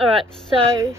Alright, so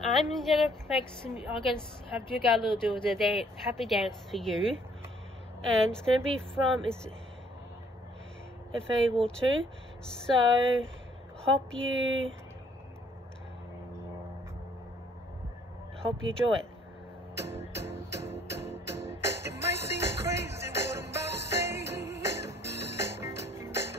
I'm gonna make some. I'm gonna have to go a little do the dance, happy dance for you, and it's gonna be from is if able to. So hope you hope you enjoy it.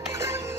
Together.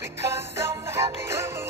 Because I'm happy.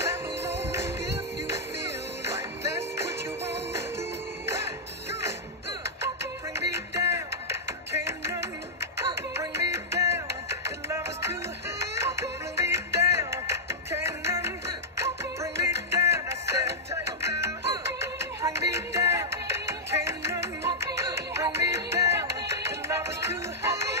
to have.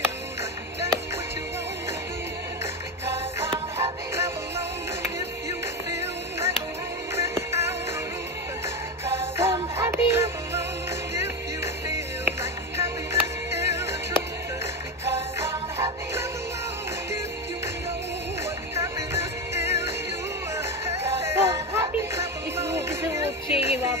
up.